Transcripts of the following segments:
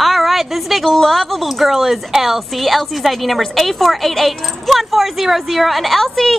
All right, this big lovable girl is Elsie. Elsie's ID number is A4881400. And Elsie,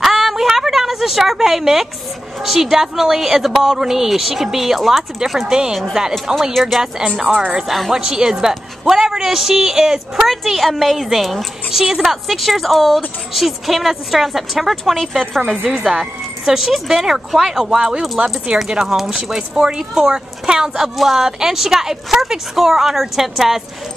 um, we have her down as a Shar-Pei mix. She definitely is a Baldwinese. She could be lots of different things that it's only your guess and ours on what she is. But whatever it is, she is pretty amazing. She is about six years old. She's came in as a stray on September 25th from Azusa. So she's been here quite a while. We would love to see her get a home. She weighs 44 pounds of love and she got a perfect score on her temp test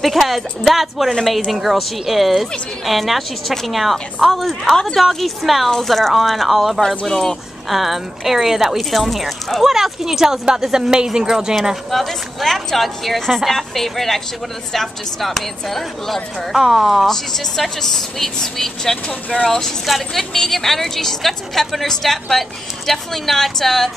because that's what an amazing girl she is. And now she's checking out all the, all the doggy smells that are on all of our little um, area that we film here. What else can you tell us about this amazing girl, Jana? Well, this lap dog here is a staff favorite. Actually, one of the staff just stopped me and said, I love her. Aww. She's just such a sweet, sweet, gentle girl. She's got a good medium energy. She's got some pep in her step, but definitely not... Uh,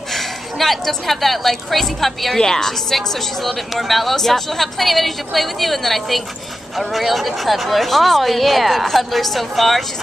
not doesn't have that like crazy puppy energy. Yeah. She's sick, so she's a little bit more mellow. So Yep. she'll have plenty of energy to play with you. And then I think a real good cuddler. She's Oh, been yeah. a good cuddler so far. She's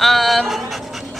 um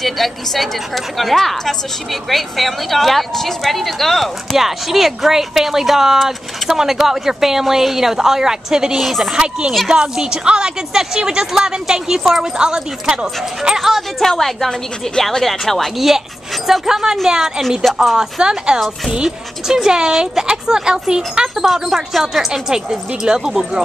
did like you said did perfect on her Yeah. test, so she'd be a great family dog. Yep. And she's ready to go. Yeah, she'd be a great family dog, someone to go out with your family, you know, with all your activities and hiking and dog beach and all that good stuff. She would just love and thank you for with all of these cuddles and all of the tail wags on them. You can see, yeah, look at that tail wag. Yes. So come on down and meet the awesome Elsie today, the excellent Elsie at the Baldwin Park Shelter, and take this big lovable girl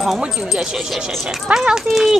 home with you. Yes, yes, yes, yes, yes. Bye, Elsie.